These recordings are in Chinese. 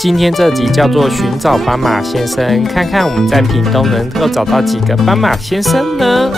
今天这集叫做寻找斑马先生，看看我们在屏东能够找到几个斑马先生呢？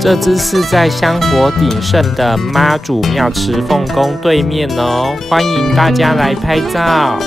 这只是在香火鼎盛的妈祖庙池凤宫对面哦，欢迎大家来拍照。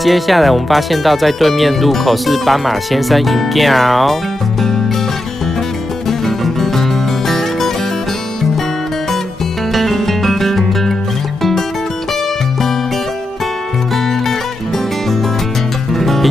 接下来我们发现到在对面路口是斑马先生饮料。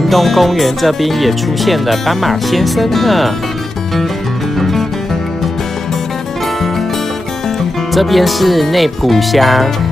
屏东公园这边也出现了斑马先生呢。这边是内埔乡，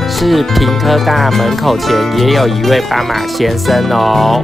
是平科大门口前也有一位斑马先生哦。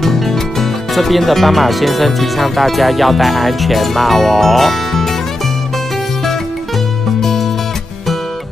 这边的斑马先生提倡大家要戴安全帽哦。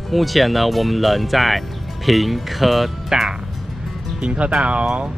目前呢，我们人在平科大，平科大哦。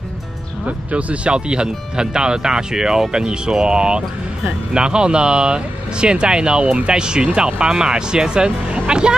就是校地很很大的大学哦，跟你说。然后呢，现在呢，我们在寻找斑马先生。哎呀，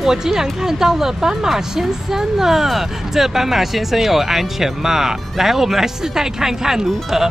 我竟然看到了斑马先生呢！这斑马先生有安全帽，来，我们来试戴看看如何。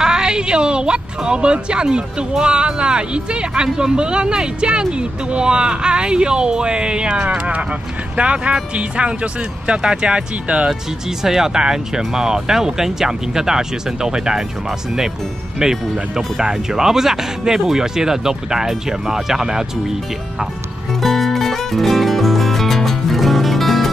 哎呦，我头无这么大啦，伊这安全帽哪会这么大？哎呦喂呀！然后他提倡就是叫大家记得骑机车要戴安全帽，但是我跟你讲，平科大的学生都会戴安全帽，是内部内部人都不戴安全帽，不是内部有些人都不戴安全帽，叫他们要注意一点。好。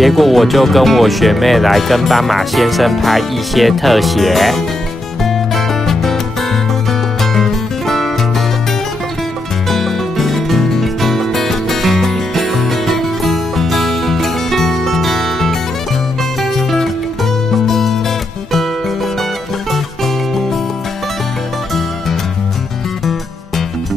结果我就跟我学妹来跟斑马先生拍一些特写。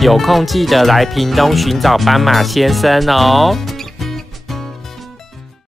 有空记得来屏东寻找斑马先生哦。